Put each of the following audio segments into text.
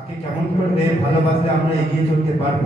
তাকে কেমন করলে ভালোবাসলে আমরা এগিয়ে চলতে পারব?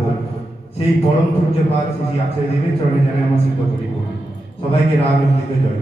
সেই পরম পূজ্যপাত শ্রী আচার্য দেবের চরণে জানে আমার সিদ্ধ করিব সবাইকে রাগ দিতে জয়।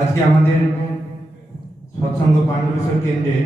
আজকে আমাদের সৎসঙ্গ পাণ্ডবেশ্বর কেন্দ্রে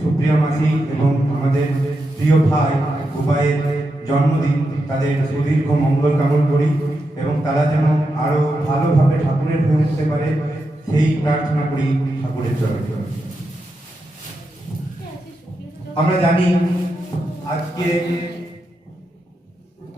সুপ্রিয়া মাসি এবং আমাদের প্রিয় ভাই উভয়ের জন্মদিন তাদের সুদীর্ঘ মঙ্গল কামনা করি এবং তারা যেন আরও ভালোভাবে ঠাকুরের হয়ে উঠতে পারে সেই প্রার্থনা করি ঠাকুরের চরণে আমরা জানি আজকে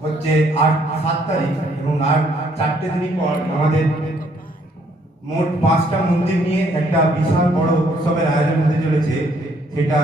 হচ্ছে আট সাত তারিখ এবং আর চারটে দিন পর আমাদের মোট পাঁচটা মন্দির নিয়ে একটা বিশাল বড় উৎসবের আয়োজন হতে চলেছে সেটা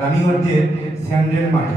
রানীগঞ্জের স্যান্ডেল মাঠে।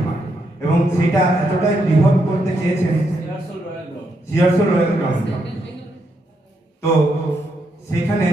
এবং সেটা এতটাই বৃহৎ করতে চেয়েছেন সিয়ারসোল রয়্যাল গ্রাউন্ড। তো সেখানে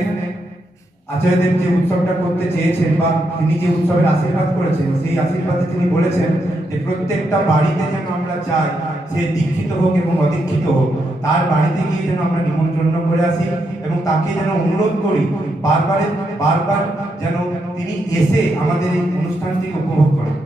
আচার্যদেব যে উৎসবটা করতে চেয়েছেন বা তিনি যে উৎসবের আশীর্বাদ করেছেন, সেই আশীর্বাদে তিনি বলেছেন যে প্রত্যেকটা বাড়িতে যেন আমরা চাই, সে দীক্ষিত হোক এবং অদীক্ষিত হোক, তার বাড়িতে গিয়ে যেন আমরা নিমন্ত্রণ করে আসি এবং তাকে যেন অনুরোধ করি, বারবার বারবার যেন তিনি এসে আমাদের এই অনুষ্ঠানটিকে উপভোগ করেন।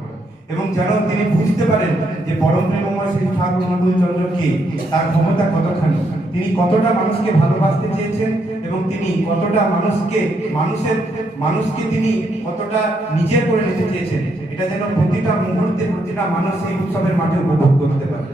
এবং যেন তিনি বুঝতে পারেন যে পরম প্রেমময় শ্রী ঠাকুর চন্দ্র কে, তার ক্ষমতা কতখানি। তিনি কতটা মানুষকে ভালোবাসতে চেয়েছেন এবং তিনি কতটা মানুষকে, মানুষের, মানুষকে তিনি কতটা নিজের করে নিতে চেয়েছেন, এটা যেন প্রতিটা মুহূর্তে প্রতিটা মানুষ এই উৎসবের মাঠে উপভোগ করতে পারে।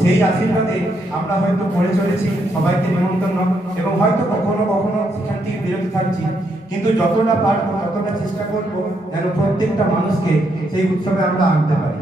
সেই আশীর্বাদে আমরা হয়তো পড়ে চলেছি, সবাইকে নিমন্ত্রণ, এবং হয়তো কখনো কখনো সেখান থেকে বিরত থাকছি। কিন্তু যতটা পারব, ততটা চেষ্টা করব যেন প্রত্যেকটা মানুষকে সেই উৎসবে আমরা আনতে পারি।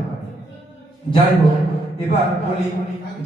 যাই হোক এবার বলি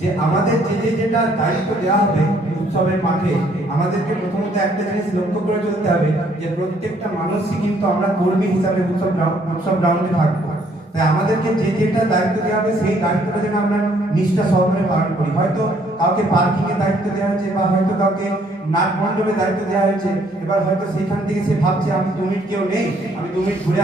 যে আমাদের যে যে যেটা দায়িত্ব দেওয়া হবে উৎসবের মাঠে, আমাদেরকে প্রথমত একটা জিনিস লক্ষ্য করে চলতে হবে যে প্রত্যেকটা মানুষই কিন্তু আমরা কর্মী হিসাবে উৎসব উৎসব গ্রাউন্ডে থাকব। তাই আমাদেরকে যে যেটা দায়িত্ব দেওয়া হবে সেই দায়িত্বটা যেন আমরা নিষ্ঠা সহকারে পালন করি। হয়তো কাউকে পার্কিং এর দায়িত্ব দেওয়া হয়েছে বা হয়তো কাউকে নাট মণ্ডপের দায়িত্ব দেওয়া হয়েছে এবার হয়তো সেখান থেকে সে ভাবছে আমি দু মিনিট কেউ নেই আমি দু মিনিট ঘুরে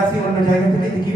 আসি অন্য জায়গা থেকে দেখি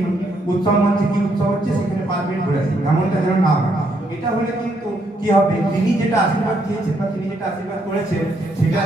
উৎসব মঞ্চে কি উৎসব হচ্ছে সেখানে পাঁচ মিনিট ঘুরে আসি। এমনটা যেন না হয়। এটা হলে কিন্তু কি হবে? তিনি যেটা আশীর্বাদ দিয়েছেন বা তিনি যেটা আশীর্বাদ করেছেন সেটা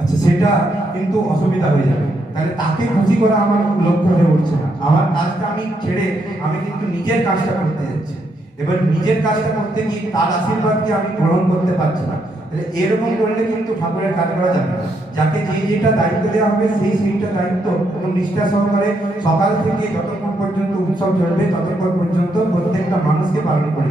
আচ্ছা সেটা কিন্তু অসুবিধা হয়ে যাবে। তাহলে তাকে খুশি করা আমার লক্ষ্য হয়ে উঠছে না। আমার কাজটা আমি ছেড়ে আমি কিন্তু নিজের কাজটা করতে যাচ্ছি। এবার নিজের কাজটা করতে গিয়ে তার আশীর্বাদকে আমি গ্রহণ করতে পারছি না? তাহলে এরকম করলে কিন্তু ঠাকুরের কাজ করা যাবে না। যাকে যে যেটা দায়িত্ব দেওয়া হবে, সেই সেইটা দায়িত্ব এবং নিষ্ঠা সহকারে সকাল থেকে যতক্ষণ পর্যন্ত উৎসব চলবে, ততক্ষণ পর্যন্ত প্রত্যেকটা মানুষকে পালন করে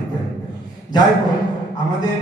দিতে হবে। যাই হোক, আমাদের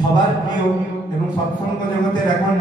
সবার প্রিয় এবং সৎসঙ্গ জগতের এখন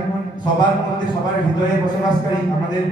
সবার মধ্যে সবার হৃদয়ে বসবাসকারী আমাদের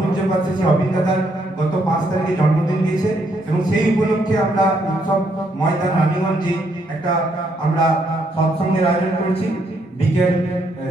পূজ্য পাচ্ছে অবিন দাদার গত পাঁচ তারিখে জন্মদিন দিয়েছে এবং সেই উপলক্ষে আমরা উৎসব ময়দান রানীগঞ্জে একটা আমরা সৎসঙ্গের আয়োজন করেছি। বিকেল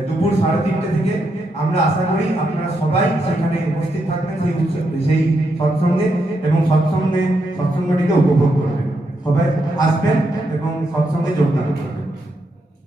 দুপুর সাড়ে তিনটে থেকে আমরা আশা করি আপনারা সবাই সেখানে উপস্থিত থাকবেন সেই উৎসব সেই সৎসঙ্গে এবং সৎসঙ্গে, সৎসঙ্গটিকে উপভোগ করবেন। সবাই আসবেন এবং সৎসঙ্গে যোগদান করবেন।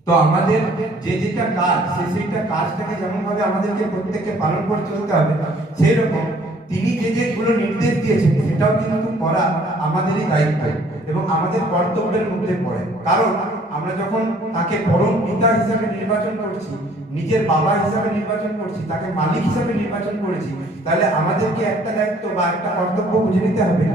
তো আমাদের যে যেটা কাজ, সে সেইটা কাজটাকে যেমন ভাবে আমাদেরকে প্রত্যেককে পালন করে চলতে হবে সেই রকম তিনি যে যেগুলো নির্দেশ দিয়েছেন, সেটাও কিন্তু করা আমাদেরই দায়িত্ব এবং আমাদের কর্তব্যের মধ্যে পড়ে। কারণ আমরা যখন তাকে পরম পিতা হিসাবে নির্বাচন করছি, নিজের বাবা হিসাবে নির্বাচন করছি, তাকে মালিক হিসাবে নির্বাচন করেছি, তাহলে আমাদেরকে একটা দায়িত্ব বা একটা কর্তব্য বুঝে নিতে হবে।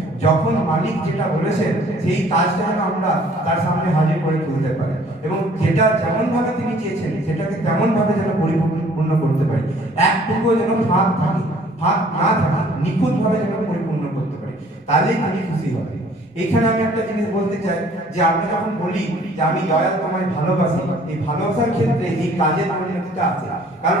যখন মালিক যেটা বলেছেন সেই কাজটা যেন আমরা তার সামনে হাজির করে তুলতে পারি। এবং যেটা যেমন ভাবে তিনি চেয়েছেন, সেটাকে তেমন ভাবে যেন পরিপূর্ণ করতে পারি। একটুকু যেন ফাঁক থাকে, ফাঁক না থাকে নিখুঁত ভাবে যেন পরিপূর্ণ করতে পারি, তাহলেই তিনি খুশি হবে এখানে আমি একটা জিনিস বলতে চাই যে আমরা যখন বলি যে আমি দয়াল তোমায় ভালোবাসি, এই ভালোবাসার ক্ষেত্রে এই কাজের পরিণতিটা আছে। কারণ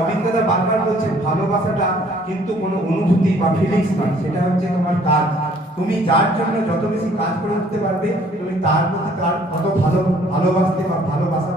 অভিজ্ঞতা বারবার বলছেন ভালোবাসাটা কিন্তু কোনো অনুভূতি বা ফিলিংস নয়, সেটা হচ্ছে তোমার কাজ। তুমি যার জন্য যত বেশি কাজ করে উঠতে পারবে, তুমি তার প্রতি তার কত ভালো ভালোবাসতে বা ভালোবাসা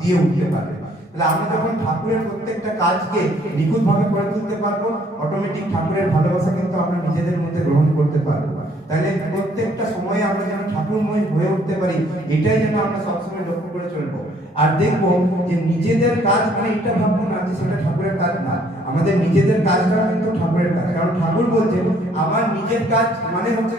দিয়ে উঠতে পারবে। তাহলে আমরা যখন ঠাকুরের প্রত্যেকটা কাজকে নিখুঁত ভাবে করে তুলতে পারব অটোমেটিক ঠাকুরের ভালোবাসা কিন্তু আমরা নিজেদের মধ্যে গ্রহণ করতে পারব। তাহলে প্রত্যেকটা সময়ে আমরা যেন ঠাকুরময় হয়ে উঠতে পারি, এটাই যেন আমরা সবসময় লক্ষ্য করে চলবো। আর দেখব যে নিজেদের কাজ মানে এটা ভাববো না যে সেটা ঠাকুরের কাজ না, আমাদের নিজেদের কাজটা কিন্তু ঠাকুরের কাজ। কারণ ঠাকুর বলছে, আমার নিজের কাজ মানে হচ্ছে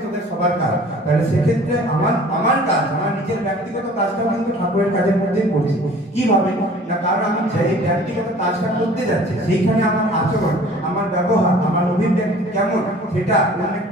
তোদের সবার কাজ। তাহলে সেক্ষেত্রে আমার আমার কাজ, আমার নিজের ব্যক্তিগত কাজটাও কিন্তু ঠাকুরের কাজের মধ্যেই পড়ছে। কীভাবে? না, কারণ আমি যে ব্যক্তিগত কাজটা করতে যাচ্ছি, সেইখানে আমার আচরণ, আমার ব্যবহার, আমার অভিব্যক্তি কেমন, সেটা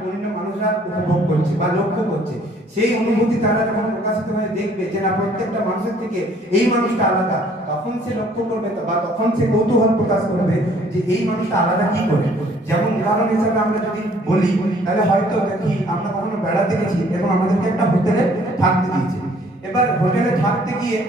অন্য মানুষরা উপভোগ করছে বা লক্ষ্য করছে। সেই অনুভূতি তারা যখন প্রকাশিত হয়ে দেখবে যে না, প্রত্যেকটা মানুষের থেকে এই মানুষটা আলাদা, তখন সে লক্ষ্য করবে বা তখন সে কৌতূহল প্রকাশ করবে যে এই মানুষটা আলাদা কি করে? যেমন উদাহরণ হিসাবে আমরা যদি বলি, তাহলে হয়তো দেখি আমরা কখনো বেড়াতে গেছি এবং আমাদেরকে একটা হোটেলে থাকতে দিয়েছে। এবার হোটেলে থাকতে গিয়ে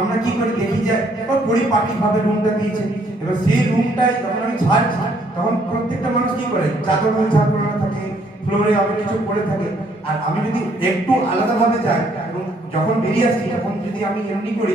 আমরা কি করে দেখি যে এবার পরিপাটি ভাবে রুমটা দিয়েছে। এবার সেই রুমটাই যখন আমি ছাড়ছি, তখন প্রত্যেকটা মানুষ কি করে? চাদর ঝাড় থাকে ফ্লোরে আমি কিছু পড়ে থাকি। আর আমি যদি একটু আলাদাভাবে যাই, এবং যখন বেরিয়ে আসি, তখন যদি আমি এমনি করি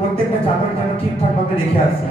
প্রত্যেকটা চাদর যেন ঠিকঠাকভাবে রেখে আসছি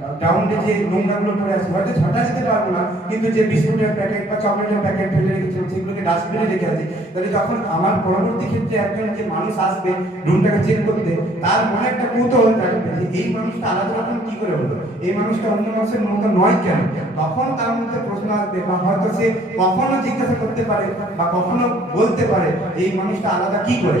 ডাউনে যে নোংরাগুলো পড়ে আছে, হয়তো ছাটা যেতে পারব না, কিন্তু যে বিস্কুটের প্যাকেট বা চকলেটের প্যাকেট ফেলে রেখেছিলাম, সেগুলোকে ডাস্টবিনে রেখে আছে তাহলে যখন আমার পরবর্তী ক্ষেত্রে একজন যে মানুষ আসবে, রুমটাকে চেক করতে, তার মনে একটা কৌতূহল থাকবে যে এই মানুষটা আলাদা রকম কি করে হলো? এই মানুষটা অন্য মানুষের মতো নয় কেন? তখন তার মধ্যে প্রশ্ন আসবে, বা হয়তো সে কখনো জিজ্ঞাসা করতে পারে, বা কখনো বলতে পারে এই মানুষটা আলাদা কি করে?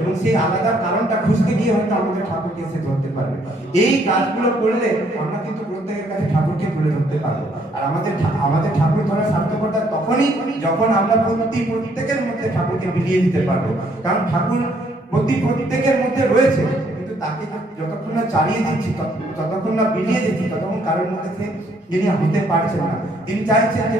এবং সেই আলাদা কারণটা খুঁজতে গিয়ে হয়তো আমাদের ঠাকুরকে সে ধরতে পারবে। এই কাজগুলো করলে আমরা কিন্তু প্রত্যেকের কাছে ঠাকুরকে তুলে ধরতে পারব। আর আমাদের আমাদের ঠাকুর ধরার সার্থকতা তখনই যখন আমরা প্রতি, প্রত্যেকের মধ্যে ঠাকুরকে মিলিয়ে দিতে পারব। কারণ ঠাকুর প্রতি প্রত্যেকের মধ্যে রয়েছে, কিন্তু তাকে যতক্ষণ না চালিয়ে দিচ্ছি ততক্ষণ না বিলিয়ে দিচ্ছি, ততক্ষণ কারোর মধ্যে যিনি হতে পারছেন না। তিনি চাইছেন যে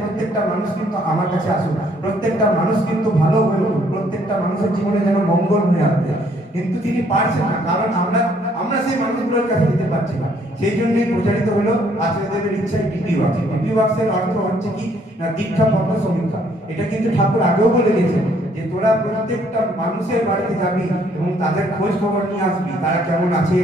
প্রত্যেকটা মানুষ কিন্তু আমার কাছে আসুক। প্রত্যেকটা মানুষ কিন্তু ভালো হয়ে প্রত্যেকটা মানুষের জীবনে যেন মঙ্গল হয়ে আসবে কিন্তু তিনি পারছেন না, কারণ আমরা আমরা সেই মানুষগুলোর কাছে দিতে পারছি না। সেই জন্যই প্রচারিত হলো আচার্যদেবের ইচ্ছায় ডিপি ওয়াক্স ডিপি ওয়াক্সের অর্থ হচ্ছে কি? না, দীক্ষা পত্র সমীক্ষা। এটা কিন্তু ঠাকুর আগেও বলে গেছেন যে তোরা প্রত্যেকটা মানুষের বাড়িতে যাবি এবং তাদের খোঁজ খবর নিয়ে আসবি, তারা কেমন আছে,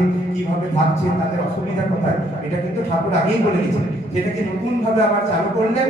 কীভাবে থাকছে, তাদের অসুবিধা কোথায়, এটা কিন্তু ঠাকুর আগেই বলে গেছেন। যেটাকে নতুন ভাবে আবার চালু করলেন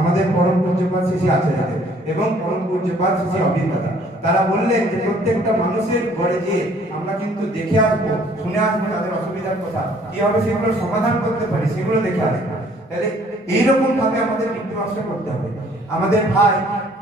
আমাদের পরম পূজ্যপাত শ্রী আচার্যদেব এবং পরম পূজ্যপাত অবিন দাদা তারা বললেন যে প্রত্যেকটা মানুষের ঘরে যে আমরা কিন্তু দেখে আসব, শুনে আসব তাদের অসুবিধার কথা। কীভাবে সেগুলো সমাধান করতে পারি, সেগুলো দেখে আসব। তাহলে এইরকম ভাবে আমাদের মাস্টার করতে হবে। আমাদের ভাই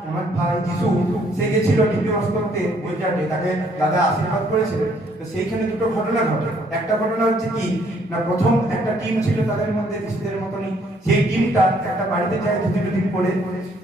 আমার ভাই যিশু, সে গেছিল মাস্টার করতে গুজরাটে তাকে দাদা আশীর্বাদ করেছিল। তো সেইখানে দুটো ঘটনা ঘটে। একটা ঘটনা হচ্ছে কি, না, প্রথম একটা টিম ছিল তাদের মধ্যে যিশুদের মতনই। সেই টিমটা একটা বাড়িতে যায় ধুতি টুতি পড়ে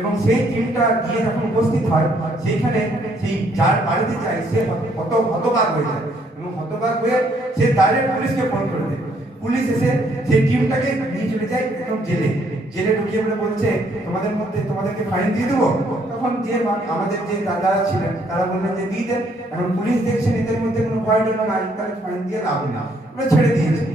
এবং সেই টিমটা গিয়ে যখন উপস্থিত হয়, সেইখানে সেই যার বাড়িতে যায়, সে হত, হতবাক হয়ে যায়। এবং হতবাক হয়ে সে ডাইরেক্ট পুলিশকে ফোন করে দেয়। পুলিশ এসে সেই টিমটাকে নিয়ে চলে যায় একদম জেলে। জেলে ঢুকিয়ে বলে বলছে, তোমাদের মধ্যে তোমাদেরকে ফাইন দিয়ে দেবো? তখন যে আমাদের যে দাদারা ছিলেন, তারা বললেন যে, দিয়ে দেন। এখন পুলিশ দেখছেন এদের মধ্যে কোনো ভয় ডর নাই, তাহলে ফাইন দিয়ে লাভ না আমরা ছেড়ে দিয়েছি।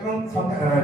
এবং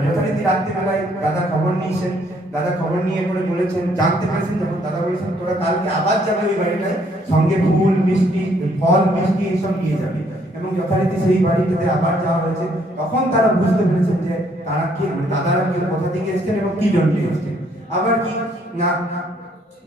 যথারীতি রাত্রিবেলায় দাদা খবর নিয়েছেন। দাদা খবর নিয়ে করে বলেছেন, জানতে পেরেছেন? যখন দাদা বলেছেন, তোরা কালকে আবার যাবে ওই বাড়িটায়। সঙ্গে ফুল, মিষ্টি, ফল, মিষ্টি এসব নিয়ে যাবে। এবং যথারীতি সেই বাড়িটাতে আবার যাওয়া হয়েছে। তখন তারা বুঝতে পেরেছেন যে তারা কি মানে দাদারা কি, কোথা থেকে এসেছেন এবং কি জন্য এসেছেন। আবার কি, না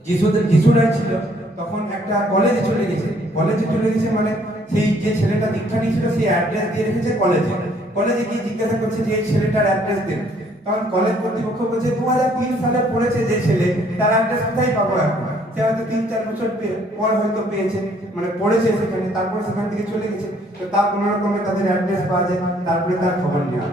যিশুদের যিশুরা ছিল, তখন একটা কলেজে চলে গেছে। কলেজে চলে গেছে মানে সেই যে ছেলেটা দীক্ষা নিয়েছিল সেই অ্যাড্রেস দিয়ে রেখেছে কলেজে কলেজে গিয়ে জিজ্ঞাসা করছে যে, এই ছেলেটার অ্যাড্রেস দিন। তখন কলেজ কর্তৃপক্ষ বলছে, দু হাজার তিন সালে পড়েছে যে ছেলে, তার অ্যাড্রেস কোথায় পাবো এখন? সে হয়তো তিন, চার বছর পর হয়তো পেয়েছে মানে পড়েছে সেখানে, তারপরে সেখান থেকে চলে গেছে তো তার কোনো রকমে তাদের অ্যাড্রেস পাওয়া যায়, তারপরে তার খবর নেওয়া।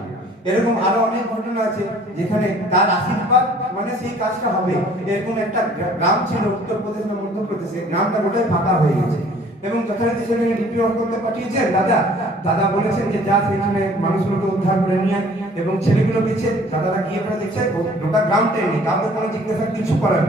এরকম আরও অনেক ঘটনা আছে, যেখানে তার আশীর্বাদ মানে সেই কাজটা হবে এরকম একটা গ্রাম ছিল উত্তরপ্রদেশ বা মধ্যপ্রদেশে গ্রামটা গোটাই ফাঁকা হয়ে গেছে এবং যথারীতি সেখানে ডিপি করতে পাঠিয়েছেন দাদা দাদা বলেছেন যে যা সেখানে মানুষগুলোকে উদ্ধার করে নিয়ে। এবং ছেলেগুলো গেছে দাদারা গিয়ে পরে দেখছে গোটা গ্রামটাই নেই কাউকে কোনো জিজ্ঞাসা কিছু করার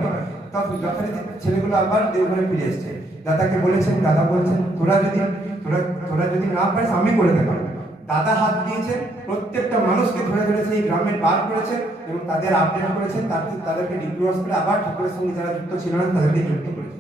তখন যথারীতি ছেলেগুলো আবার দেওঘরে ফিরে এসছে। দাদাকে বলেছেন, দাদা বলছেন, তোরা যদি, তোরা তোরা যদি না পারিস, আমি করে দাদা হাত প্রত্যেকটা মানুষকে ধরে ধরে সেই বার এবং তাদের তাদেরকে করে আবার ঠাকুরের সঙ্গে যারা যুক্ত ছিল না, তাদেরকে যুক্ত করেছেন।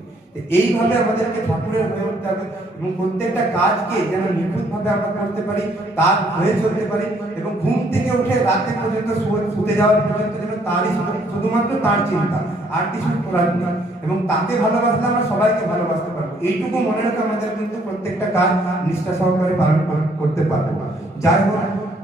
এইভাবে আমাদেরকে ঠাকুরের হয়ে উঠতে হবে এবং প্রত্যেকটা কাজকে যেন নিখুঁতভাবে আমরা করতে পারি, তার হয়ে চলতে পারি এবং ঘুম থেকে উঠে রাতে পর্যন্ত শুতে যাওয়ার পর্যন্ত যেন তারই শুধু- শুধুমাত্র তার চিন্তা, আর কিছু করার নেই। এবং তাকে ভালোবাসলে আমরা সবাইকে ভালোবাসতে পারব। এইটুকু মনে রাখে আমাদের কিন্তু প্রত্যেকটা কাজ নিষ্ঠা সহকারে পালন কর- করতে পারব। যাই হোক,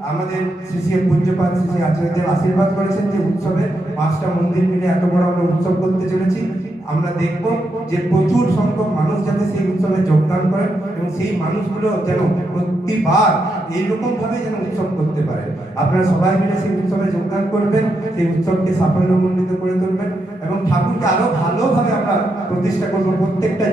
আমাদের শ্রী পূজ্যপাত শ্রী আচার্যদেব আশীর্বাদ করেছেন যে উৎসবে পাঁচটা মন্দির মিলে এত বড় আমরা উৎসব করতে চলেছি। আমরা দেখব যে প্রচুর সংখ্যক মানুষ যাতে সেই উৎসবে যোগদান করেন এবং সেই মানুষগুলো যেন প্রতিবার এইরকমভাবে যেন উৎসব করতে পারে আপনারা সবাই মিলে সেই উৎসবে যোগদান করবেন, সেই উৎসবকে সাফল্যমণ্ডিত করে তুলবেন এবং ঠাকুরকে আরও ভালোভাবে আমরা প্রতিষ্ঠা করব প্রত্যেকটা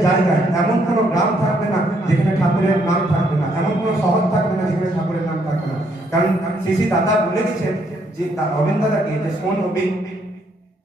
জায়গায়। এমন কোনো গ্রাম থাকবে না যেখানে ঠাকুরের নাম থাকবে না। এমন কোনো শহর থাকবে না যেখানে ঠাকুরের নাম থাকবে না। কারণ শ্রী দাদা বলে গেছেন যে অবিন দাদাকে যে শোন অবিন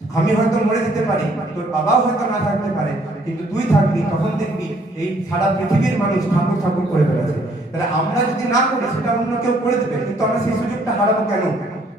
আমি হয়তো মরে যেতে পারি, তোর বাবাও হয়তো না থাকতে পারে, কিন্তু তুই থাকবি, তখন দেখবি এই সারা পৃথিবীর মানুষ ঠাকুর ঠাকুর করে বেড়াচ্ছে তাহলে আমরা যদি না করি, সেটা অন্য কেউ করে দেবে, কিন্তু আমরা সেই সুযোগটা হারাবো কেন?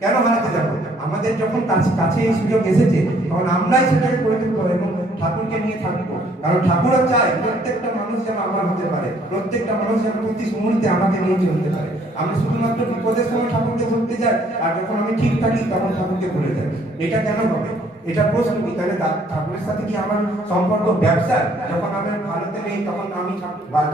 কেন হারাতে যাব? আমাদের যখন কাছে এই সুযোগ এসেছে, তখন আমরাই সেটাকে করে তুলবো এবং ঠাকুরকে নিয়ে থাকব। কারণ ঠাকুরও চায় প্রত্যেকটা মানুষ যেন আমার হতে পারে, প্রত্যেকটা মানুষ যেন প্রতি মুহূর্তে আমাকে নিয়ে চলতে পারে। আমরা শুধুমাত্র বিপদের সময় ঠাকুরকে ধরতে যাই, আর যখন আমি ঠিক থাকি, তখন ঠাকুরকে ভুলে যাই। এটা কেন হবে? এটা প্রশ্ন কি তাহলে ঠাকুরের সাথে কি আমার সম্পর্ক? ব্যবসা? যখন আমি ভালোতে নেই, তখন আমি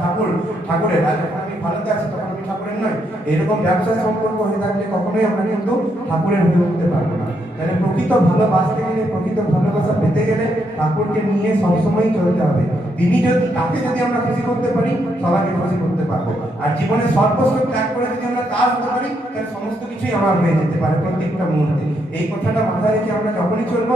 ঠাকুর ঠাকুরের আর যখন আমি ভালোতে আছি, তখন আমি ঠাকুরের নয় এরকম ব্যবসার সম্পর্ক হয়ে থাকলে কখনোই আমরা কিন্তু ঠাকুরের হয়ে উঠতে পারব না। তাহলে প্রকৃত ভালোবাসতে গেলে, প্রকৃত ভালোবাসা পেতে গেলে ঠাকুরকে নিয়ে সবসময় চলতে হবে। তিনি যদি তাকে যদি আমরা খুশি করতে পারি, সবাইকে খুশি করতে পারব আর জীবনে সর্বস্ব ত্যাগ করে যদি আমরা তার হতে পারি তাহলে সমস্ত কিছুই আমার হয়ে যেতে পারে প্রত্যেকটা মুহূর্তে। এই কথাটা মাথায় রেখে আমরা যখনই চলবো,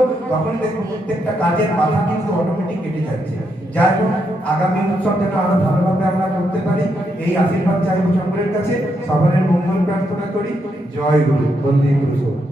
তখনই দেখব প্রত্যেকটা কাজের বাধা কিন্তু অটোমেটিক কেটে যাচ্ছে। যাই হোক, আগামী উৎসব যেন আরও ভালোভাবে আমরা করতে পারি, এই আশীর্বাদ চাইব ঠাকুরের কাছে। সবার মঙ্গল প্রার্থনা করি। জয় গুরু, বন্দী গুরু।